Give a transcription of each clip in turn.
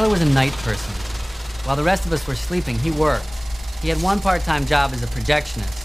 Tyler was a night person. While the rest of us were sleeping, he worked. He had one part-time job as a projectionist.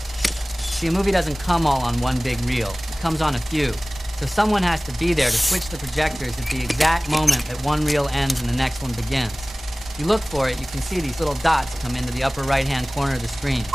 See, a movie doesn't come all on one big reel. It comes on a few. So someone has to be there to switch the projectors at the exact moment that one reel ends and the next one begins. If you look for it, you can see these little dots come into the upper right-hand corner of the screen.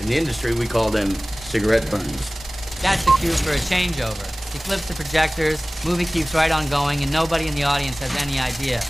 In the industry, we call them cigarette burns. That's the cue for a changeover. He flips the projectors, movie keeps right on going, and nobody in the audience has any idea.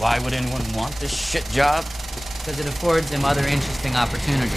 Why would anyone want this shit job? Because it affords him other interesting opportunities.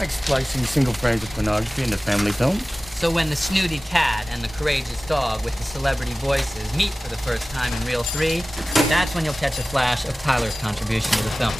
Like splicing single frames of pornography into family films. So when the snooty cat and the courageous dog with the celebrity voices meet for the first time in Reel 3, that's when you'll catch a flash of Tyler's contribution to the film.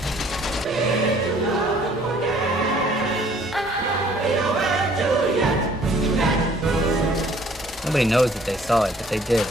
Nobody knows that they saw it, but they did.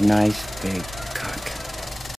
Nice big